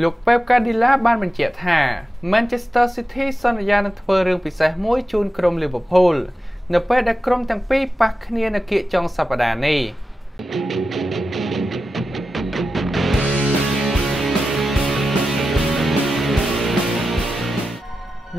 លោក Pep Guardiola បានបញ្ជាក់ថា Manchester City សន្យានឹងធ្វើរឿងពិសេសមួយជូនក្រុម Liverpool នៅពេលដែលក្រុមទាំងពីរប៉ះគ្នានៅគៀកចុងសប្តាហ៍នេះ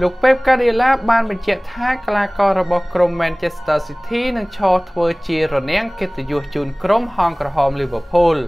លោក Pep Guardiola បានបញ្ជាក់ថាកីឡាកររបស់ក្រុម Manchester City នឹងឈរធ្វើជារនាំងកិត្តិយសជូនក្រុមហង្សក្រហម Liverpool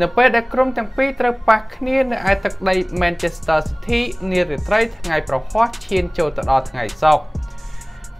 នៅពេលដែលក្រុមទាំងពីរត្រូវប៉ះគ្នានៅឯទឹកដី Manchester City នារាត្រីថ្ងៃប្រហ័សឈានចូលទៅដល់ថ្ងៃសុក្រ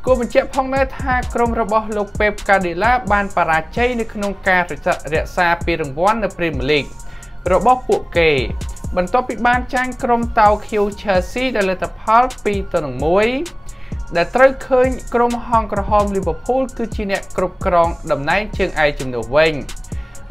គួរបញ្ជាក់ផងដែរថាក្រុមរបស់លោក Pep Guardiola បានបរាជ័យនៅក្នុងការរក្សាពានរង្វាន់នៅ Premier League របស់ពួកគេ បន្ទាប់ពីបានចាញ់ក្រុមតោឃីវ Chelsea ដោយលទ្ធផល2ទៅ1ដែលត្រូវឃើញក្រុមហង្សក្រហម Liverpool គឺជាអ្នកគ្រប់គ្រងតំណែងជើងឯកជំនួសវិញ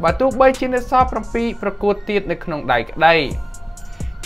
បើទោះបីជានៅសល់7ប្រកួតទៀតនៅក្នុងដៃក្តី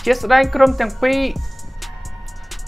ជាស្ដែងក្រុមទាំងពីរ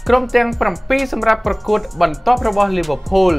ក្រុមទាំង7សម្រាប់ប្រកួតបន្ទាប់របស់ Liverpool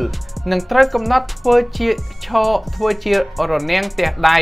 នឹងត្រូវកំណត់ធ្វើជាឈរធ្វើជារនាំងទះដៃ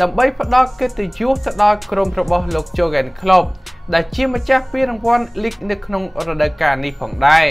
ដើម្បីផ្ដល់កិត្តិយសទៅដល់ក្រុមរបស់លោក Jurgen Klopp ដែលជាម្ចាស់ពានរង្វាន់លីកនៅក្នុងរដូវកាលនេះផងដែរ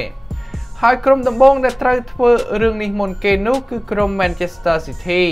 ហើយក្រុមដំបូងដែលត្រូវធ្វើរឿងនេះមុនគេនោះគឺក្រុម Manchester City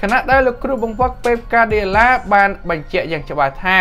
ខណៈដែលលោកគ្រូបង្វឹក Pep Guardiola បានបញ្ជាក់យ៉ាងច្បាស់ថា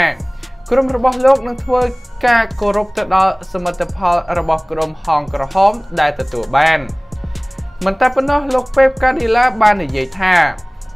ក្រុមរបស់លោកនឹងធ្វើការគោរពទៅដល់សមិទ្ធផលរបស់ក្រុមហងក្រហមដែលទទួលបានមិនតែប៉ុណ្ណោះលោក Pep Guardiola បាននិយាយថា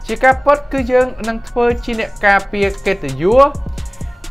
ជាការពិតគឺយើងនឹងធ្វើជាអ្នកការពារកិត្តិយស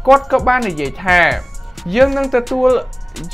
គាត់ក៏បាននិយាយថា យើងនឹងទទួល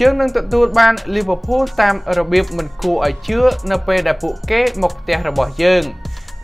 យើងនឹងទទួលបាន Liverpool តាមរបៀបមិនគួរឲ្យជឿនៅពេលដែលពួកគេមកផ្ទះរបស់យើង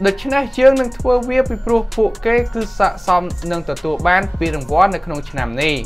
ដូច្នេះយើងនឹងធ្វើវាពីព្រោះពួកគេគឺស័ក្តិសមនឹងទទួលបានពានរង្វាន់នៅក្នុងឆ្នាំនេះ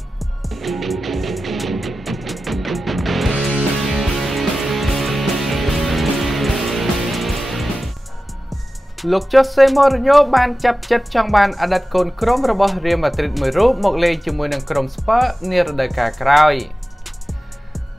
លោកជូសេម៉ូរីញ៉ូបានចាប់ចិត្តចង់បានអតីតកូនក្រុមរបស់រៀលម៉ាឌ្រីតមួយរូបមកលេងជាមួយនឹងក្រុមស្ពឺនារដូវកាលក្រោយ។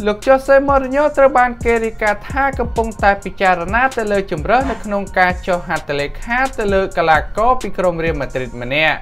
លោកជូសេម៉ូរីញ៉ូត្រូវបានគេរាយការណ៍ថាកំពុងតែពិចារណាទៅលើជំរើសនៅក្នុងការចុះហត្ថលេខាទៅលើកីឡាករពីក្រុមរៀលម៉ាឌ្រីតម្នាក់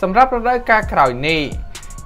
សម្រាប់រដូវកាលក្រោយនេះ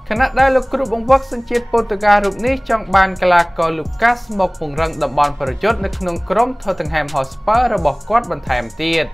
ខណៈដែលលោកគ្រូបង្វឹកសញ្ជាតិប៉ូទុយហ្គាល់រូបនេះចង់បានកីឡាករលូកាសមកពង្រឹងតំបន់ប្រយុទ្ធនៅក្នុងក្រុម Tottenham Hotspur របស់គាត់បន្ថែមទៀត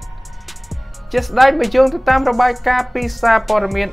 ជាស្ដេចមកយោងទៅតាមរបាយការណ៍ពីសារព័ត៌មាន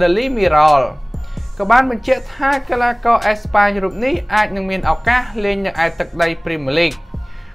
Daily Mirror ក៏បានបញ្ជាក់ថាកីឡាករអេស្ប៉ាញរូបនេះអាចនឹងមានឱកាសលេងនៅឯទឹកដី Premier League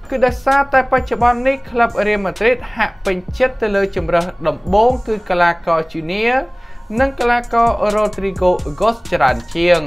គឺដោយសារតែបច្ចុប្បន្ននេះក្លឹប Real Madrid ហាក់ពេញចិត្តទៅលើជម្រើសដំបូងគឺកីឡាករ Junior និងកីឡាករ Rodrigo Gos ច្រើនជាង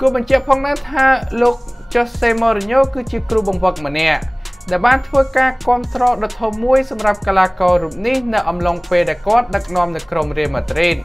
គួរបញ្ជាក់ផងដែរថាលោក Jose Mourinho គឺជាគ្រូបង្វឹកម្នាក់ដែលបានធ្វើការគ្រប់គ្រងដ៏ធំមួយសម្រាប់កីឡាកររូបនេះនៅអំឡុងពេលដែលគាត់ដឹកនាំនៅក្រុម Real Madrid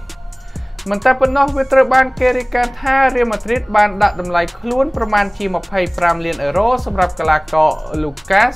មិនតែប៉ុណ្ណោះវាត្រូវបានគេរាយការណ៍ថារៀលម៉ាឌ្រីតបានដាក់តម្លៃខ្លួនប្រមាណជា25លានអឺរ៉ូសម្រាប់កីឡាករលូកាស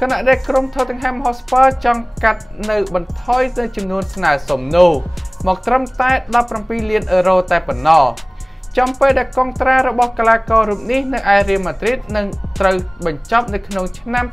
ខណៈដែលក្រុម Tottenham Hotspur ចង់កាត់នៅបន្ថយទៅចំនួនស្នើសុំនោះមកត្រឹមតែ17លានអឺរ៉ូតែប៉ុណ្ណោះចំពេលដែលកងត្រារបស់កីឡាកររូបនេះនៅឯរៀលម៉ាឌ្រីតនឹងត្រូវបញ្ចប់នៅក្នុងឆ្នាំ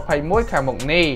2021ខាងមុខនេះ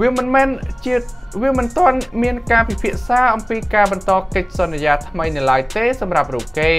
វាមិនមែនជា វាមិនទាន់មានការពិភាក្សាអំពីការបន្តកិច្ចសន្យាថ្មីនៅឡើយទេសម្រាប់រូបគេ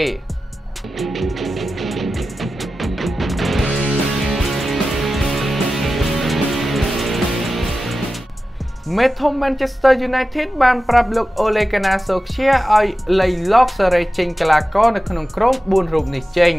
មេធំ Manchester United បានប្រាប់លោក Ole Gunnar Solskjaer ឲ្យលៃឡកសេរីចេញកីឡាករនៅក្នុងក្រុម4រូបនេះចេញ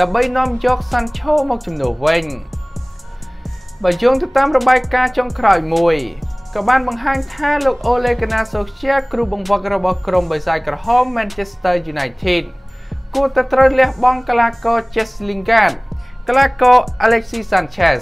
ដើម្បីនាំយក Sancho មកជំនួសវិញបើយោងទៅតាមរបាយការណ៍ចុងក្រោយមួយ ក៏បានបង្ហាញថាលោក Ole Gunnar Solskjaer គ្រូបង្វឹករបស់ក្រុមបិសាចក្រហម Manchester United គួរតែត្រូវលះបង់កីឡាករ Jess Lingard កីឡាករ Alexis Sanchez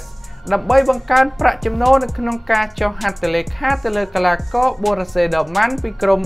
ដើម្បីបង្កើនប្រាក់ចំណូលនៅក្នុងការចុះហត្ថលេខាទៅលើកីឡាករ Borussia Dortmund ពីក្រុម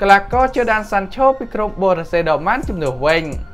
កីឡាករ Jadon Sancho ពីក្រុម Borussia Dortmund ជំនួសវិញ។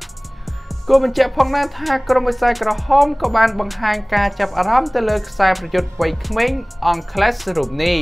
គួរបញ្ជាក់ផងដែរថាក្រុមវិស័យក្រហមក៏បានបង្ហាញការចាប់អារម្មណ៍ទៅលើខ្សែប្រយុទ្ធវ័យក្មេងអង់គ្លេសរូបនេះ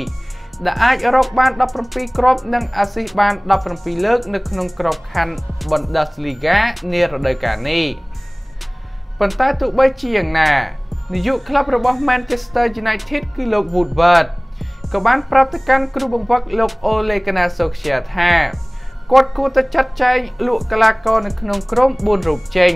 ដែលអាចរកបាន17គ្រាប់និងអាស៊ីសបាន17លើក នៅក្នុងក្របខ័ណ្ឌ Bundesliga នារដូវកាលនេះប៉ុន្តែទោះបីជាយ៉ាងណានាយកក្លឹបរបស់ Manchester United គឺលោក Woodward ក៏បានប្រាប់ទៅកាន់គ្រូបង្វឹកលោក Ole Gunnar Solskjaer ថា គាត់គួរតែចាត់ចែងលក់កីឡាករនៅក្នុងក្រុម4រូបចេញ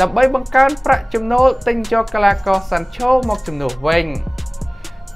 ដើម្បីបង្កើនប្រាក់ចំណូលទិញយកកីឡាករសាន់ឆូមកជំនួសវិញ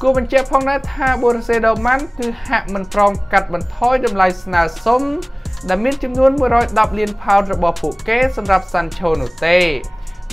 គួរបញ្ជាក់ផងដែរថាបូរ៉ាសេដូម៉ាន់គឺហាក់មិនព្រមកាត់បន្ថយតម្លៃស្នើសុំដែលមានចំនួន110លានផោនរបស់ពួកគេសម្រាប់សាន់ឆូនោះទេ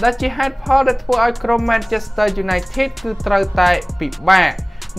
ដែលជាហេតុផលដែលធ្វើឲ្យក្រុម Manchester United គឺត្រូវតែពិបាក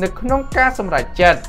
នៅក្នុងការសម្រេចចិត្ត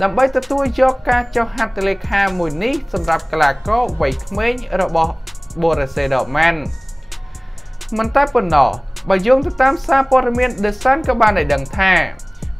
ដើម្បីទទួលយកការចុះហត្ថលេខាមួយនេះសម្រាប់កីឡាករវ័យក្មេងរបស់ Borussia Dortmund មិនតែប៉ុណ្ណោះបើយោងទៅតាមសារព័ត៌មាន The Sun ក៏បានឲ្យដឹងថា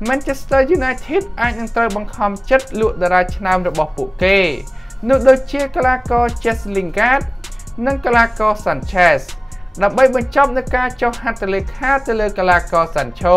Manchester United អាចនឹងត្រូវបង្ខំចិត្តលក់តារាឆ្នើមរបស់ពួកគេនោះដូចជាកីឡាករ Jesse Lingard និងកីឡាករ Sanchez ដើម្បីបញ្ចប់នឹងការចុះហត្ថលេខាទៅលើកីឡាករ Sancho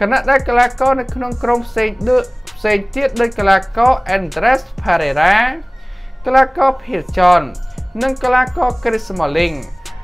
ខណៈដែលកីឡាករនៅក្នុងក្រុមផ្សេងដូច ផ្សេងទៀតដូចកីឡាករ Andres Pereira កីឡាករ Phil John និងកីឡាករ Chris Smalling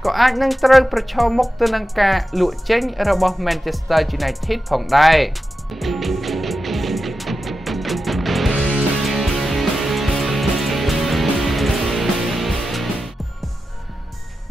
ក៏អាចនឹងត្រូវប្រឈមមុខទៅនឹងការលក់ចេញរបស់ Manchester United ផងដែរ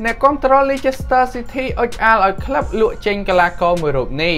អ្នកគ្រប់គ្រង Leicester City អុចអាលឲ្យក្លឹបលក់ចេញកីឡាករមួយរូបនេះ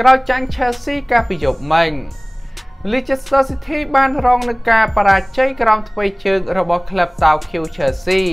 ក្រោយចាញ់ Chelsea កាលពីយប់មិញ Leicester City បានរងនឹងការបរាជ័យក្រោមទ្វេជើងរបស់ក្លឹប South Q Chelsea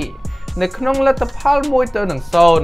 នៅក្នុងលទ្ធផល1ទៅនឹង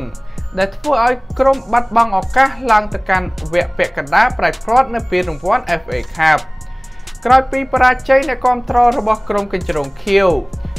0ដែលធ្វើឲ្យក្រុមបាត់បង់ឱកាសឡើងទៅកាន់វគ្គពាក់កណ្ដាលប្រៃព្រាត់នៅពានរង្វាន់ FA Cup ក្រោយពីបរាជ័យនៃគាំទ្ររបស់ក្រុមកញ្ជ្រោងខៀវ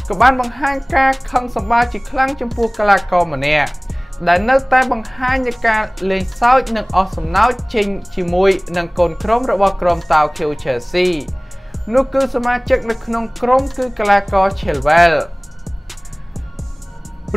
ក៏បានបង្ហាញការខឹងសម្បារជាខ្លាំងចំពោះកីឡាករម្នាក់ ដែលនៅតែបង្ហាញនៃការលេងសើចនិងអស់សំណើចចេញជាមួយនឹងកូនក្រុមរបស់ក្រុមតាវ Q Chelsea នោះគឺសមាជិកនៅក្នុងក្រុមគឺកីឡាករ Chilwell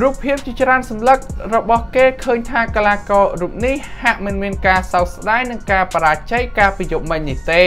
រូបភាពជាច្រើនសម្លឹករបស់គេឃើញថាកីឡាកររូបនេះហាក់មិនមានការសោកស្ដាយនឹងការបរាជ័យការប្រយុទ្ធមិញនេះទេ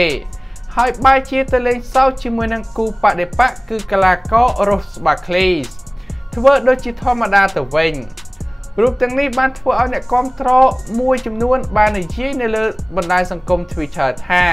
ហើយបែរជាទៅលេងសើចជាមួយនឹងគូបដិបកគឺកីឡាករ Ross Barkley ធ្វើដូចជាធម្មតាទៅវិញ រូបទាំងនេះបានធ្វើឲ្យអ្នកគាំទ្រមួយចំនួន បាននិយាយនៅលើបណ្ដាញសង្គម Twitter ថា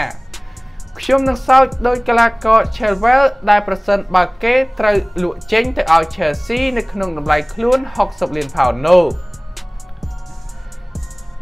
ខ្ញុំនឹងសើចដោយកីឡាករ Chilwell ដែលប្រសិនបើគេត្រូវលក់ចេញទៅឲ្យ Chelsea នៅក្នុងតម្លៃខ្លួន60លានផោននោះ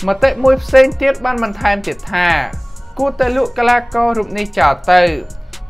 មតិមួយផ្សេងទៀតបានបន្ថែមទៀតថាគួរតែលក់កីឡាកររូបនេះចោលទៅ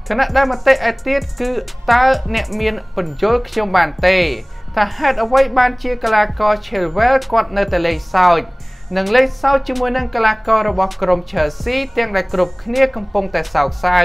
ខណៈដែលមតិឯទៀតគឺតើអ្នកមានបញ្យល់ខ្ញុំបានទេ ថាហេតុអ្វីបានជាកីឡាករ Chilwell គាត់នៅតែលេងសើចនិងលេងសើចជាមួយនឹងកីឡាកររបស់ក្រុម Chelsea ទាំងដែលគ្រប់គ្នាកំពុងតែសោកសៅ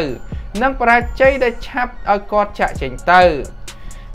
និងបរាជ័យដែលឆាប់ឲ្យគាត់ចាក់ចេញទៅ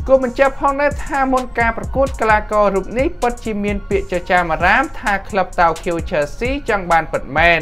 គួរបញ្ជាក់ផងដែរថាមុនការប្រកួតកីឡាកររូបនេះពិតជាមានពាក្យចចាមអារាមថាក្លឹបតៅ Q Chelsea ចង់បានពិតមែន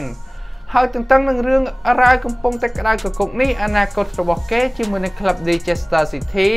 ហើយទន្ទឹមនឹងរឿងរ៉ាវកំពុងតែក្តៅកគុកនេះអនាគតរបស់គេជាមួយនឹងក្លឹប Leicester City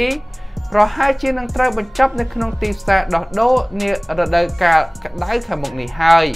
ប្រហែលជានឹងត្រូវបញ្ចប់នៅក្នុងទីផ្សារដោះដូរនារដូវកាលក្តៅខាងមុខនេះហើយ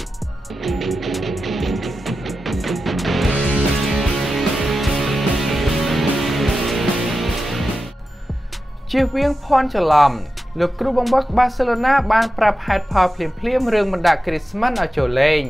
ជៀសវាងភ័ន្តច្រឡំលោកគ្រូបង្វឹកបាសេឡូណាបានប្រាប់ហេតុផលភ្លាមភ្លាមរឿងបណ្ដាក់គ្រីស្មាន់ឲ្យចូលលេង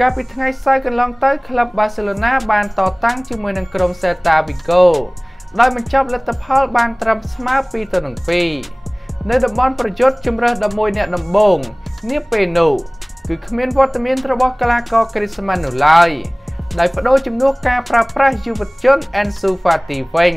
កាលពីថ្ងៃសៅរ៍កន្លងទៅក្លឹបបាសេឡូណាបានតតាំងជាមួយនឹងក្រុម Celta Vigo ដោយបញ្ចប់លទ្ធផលបានត្រឹមស្មើ2ទៅនឹង2នៅតំបន់ប្រយុទ្ធជំរើស11អ្នកដំបូងនាពេលនោះគឺគ្មានវត្តមានរបស់កីឡាករគ្រីស្មាន់នោះឡើយដោយបដូរជំនួសការប្រើប្រាស់យុវជន Ansu Fati វិញ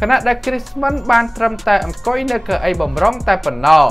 ខណៈដែល Griezmann បានត្រឹមតែអង្គុយនៅកៅអីបំរុងតែប៉ុណ្ណោះ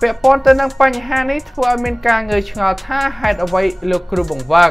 ពាក់ព័ន្ធទៅនឹងបញ្ហានេះធ្វើឲ្យមានការងើយឆ្ងល់ថាហេតុអ្វីលោកគ្រូបង្វឹក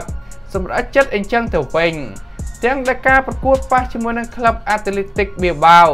សម្រាប់ចិត្តអញ្ចឹងទៅវិញ ទាំងដែលការប្រកួតប៉ះជាមួយនឹងក្លឹប Athletic Bilbao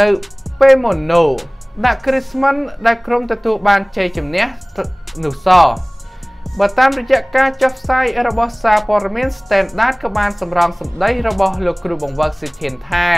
នៅពេលមុននោះដាក់ Griezmann ដែលក្រុមទទួលបានជ័យជំនះនោះសោះបើតាមរយៈការចុះផ្សាយរបស់សារព័ត៌មាន Standard ក៏បានសម្រងសម្ដីរបស់លោកគ្រូបង្វឹកសិធានថា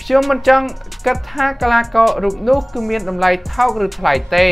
ខ្ញុំមិនចង់គិតថាកីឡាកររូបនោះគឺមានតម្លៃថោកឬថ្លៃទេ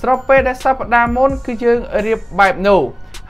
ស្របពេលដែលសប្តាហ៍មុនគឺយើងរៀបបែបនោះ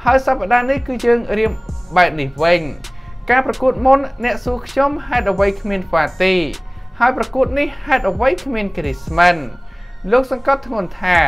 ហើយសប្តាហ៍នេះគឺយើងរៀបបែបនេះវិញ ការប្រកួតមុនអ្នកសួរខ្ញុំហេតុអ្វីគ្មានហ្វាទី ហើយប្រកួតនេះហេតុអ្វីគ្មានគ្រីស្មិនលោកសង្កត់ធ្ងន់ថា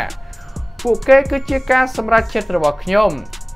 ពួកគេគឺជាការសម្រេចចិត្តរបស់ខ្ញុំ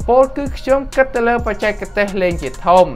ពលគឺខ្ញុំគិតទៅលើបច្ចេកទេសលេងជាធំ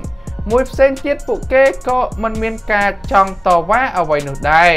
មួយផ្សេងទៀតពួកគេក៏មិនមានការចង់តវ៉ាអ្វីនោះដែរ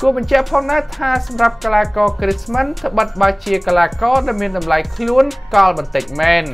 គួរបញ្ជាក់ផងដែរថាសម្រាប់កីឡាករ Griezmann ត្បិតបើជាកីឡាករដែលមានតម្លៃខ្លួនកលបន្តិចមែន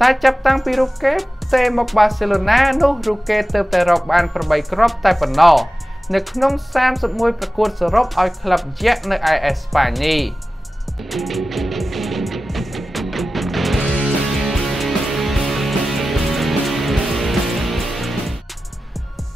តែចាប់តាំងពីរូបគេ ទេមកបាសេឡូណានោះរូបគេទៅតែរកបាន8គ្រាប់តែប៉ុណ្ណោះនៅក្នុង31ប្រកួតសរុបឲ្យក្លឹបយក្សនៅឯអេស្ប៉ាញនេះ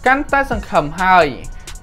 កាន់តែសង្ឃឹមហើយ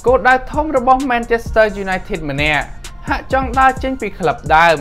គោលដៅធំរបស់ Manchester United ម្នាក់ហាក់ចង់ដើរចេញពីក្លឹបដើម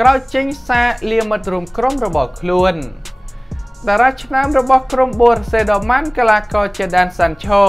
ក្រោយចេញសារលាមិត្តរួមក្រុមរបស់ខ្លួន តារាឆ្នាំរបស់ក្រុម Borussia Dortmund កីឡាករ Jadon Sancho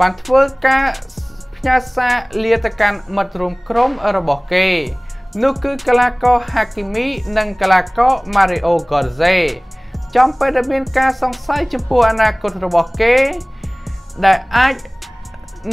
បានធ្វើការផ្ញើសារលាទៅកាន់មិត្តរួមក្រុមរបស់គេ នោះគឺកីឡាករ Hakimi និងកីឡាករ Mario Götze ចំពេលដែលមានការសង្ស័យចំពោះអនាគតរបស់គេ ដែលអាច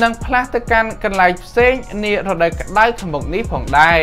នឹងផ្លាស់ទៅកាន់កន្លែងផ្សេងនារដូវក្តៅខាងមុខនេះផងដែរ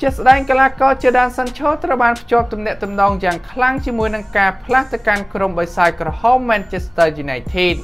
ជាស្ដែងកីឡាករជាដានសាន់ឆូត្រូវបានភ្ជាប់ទំនាក់ទំនងយ៉ាងខ្លាំងជាមួយនឹងការផ្លាស់ទៅកាន់ក្រុមបិសាចក្រហម Manchester United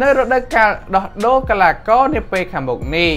នៅរដូវកាលដោះដូរកីឡាករនាពេលខាងមុខនេះ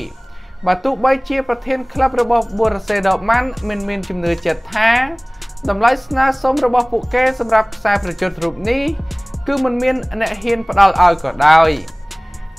បើទោះបីជាប្រធានក្លឹបរបស់ Borussia Dortmund មានមានជំនឿចិត្តថាតម្លៃស្នើសុំរបស់ពួកគេសម្រាប់ខ្សែប្រយុទ្ធរូបនេះគឺមិនមានអ្នកហ៊ានផ្ដល់ឲ្យក៏ដោយ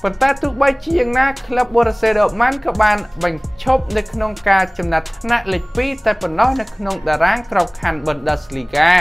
ប៉ុន្តែទោះបីជាយ៉ាងណាក្លឹប Borussia Dortmund ក៏បានបញ្ឈប់នៅក្នុងការចំណាត់ថ្នាក់លេខ2តែប៉ុណ្ណោះនៅក្នុងតារាងក្របខ័ណ្ឌ Bundesliga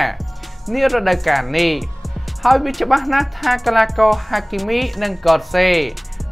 នារដូវកាលនេះហើយវាច្បាស់ណាស់ថាកីឡាករ Hakimi និង Götze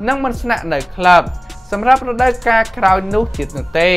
នឹងមិនស្នាក់នៅក្លឹបសម្រាប់រដូវកាលក្រោយនោះទៀតនោះទេ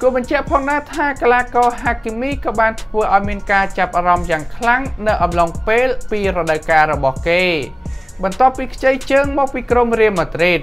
គួរបញ្ជាក់ផងដែរថាកីឡាករ Hakimi ក៏បានធ្វើឲ្យមានការចាប់អារម្មណ៍យ៉ាងខ្លាំងនៅអំឡុងពេលពីរដូវកាលរបស់គេ បន្ទាប់ពីខ្ចីជើងមកពីក្រុមរៀលម៉ាឌ្រីត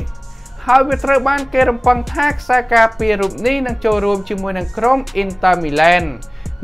ហើយវាត្រូវបានគេរំពឹងថាខ្សែការពាររូបនេះនឹងចូលរួមជាមួយនឹងក្រុម Inter Milan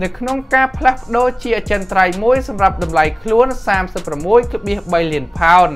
នៅក្នុងការផ្លាស់ប្ដូរជាអចិន្ត្រៃយ៍មួយសម្រាប់តម្លៃខ្លួន36.3លានផោន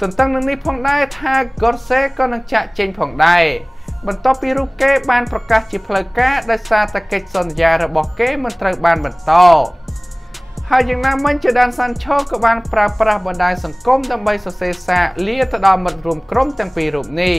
ទន្ទឹមនឹងនេះផងដែរថា Gorse ក៏នឹងចាក់ចេញផងដែរបន្ទាប់ពីរូបគេបានប្រកាសជាផ្លូវការដោយសារតែកិច្ចសន្យារបស់គេមិនត្រូវបានបន្ត ហើយយ៉ាងណាមិញជាដានសាន់ឆូក៏បានប្រើប្រាស់បណ្ដាញសង្គមដើម្បីសរសេរសារលាទៅដល់មិត្តរួមក្រុមទាំងពីររូបនេះ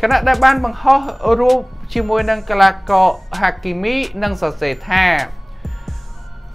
ខណៈដែលបានបង្ហោះរូបជាមួយនឹងកីឡាករហាគីមីនិងសរសេរថា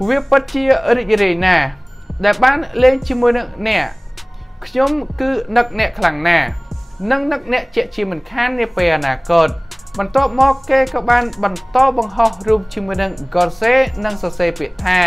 វាពិតជារីករាយណាស់ដែលបានលេងជាមួយនឹងអ្នកខ្ញុំគឺនឹកអ្នកខ្លាំងណាស់និងនឹកអ្នកជាជាមិនខាននាពេលអនាគតបន្ទាប់មកគេក៏បានបន្តបង្ហោះរូបជាមួយនឹង Gorse និងសរសេរពាក្យថា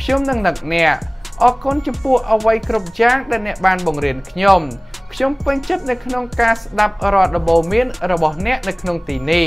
ខ្ញុំនឹងនឹកអ្នកអរគុណចំពោះអ្វីគ្រប់យ៉ាងដែលអ្នកបានបង្រៀនខ្ញុំខ្ញុំពេញចិត្តនៅក្នុងការស្ដាប់រាល់ដំបូន្មានរបស់អ្នកនៅក្នុងទីនេះ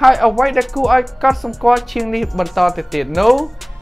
ហើយអ្វីដែលគួរឲ្យកត់សម្គាល់ជាងនេះបន្តទៅទៀតនោះ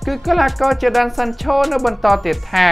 គឺកីឡាករជាដានសាន់ឆូនៅបន្តទៀតថា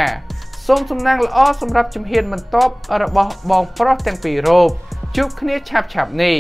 សូមសំណាងល្អសម្រាប់ជំហានបន្ទាប់របស់បងប្រុសទាំងពីររូបជួបគ្នាឆាប់ៗនេះ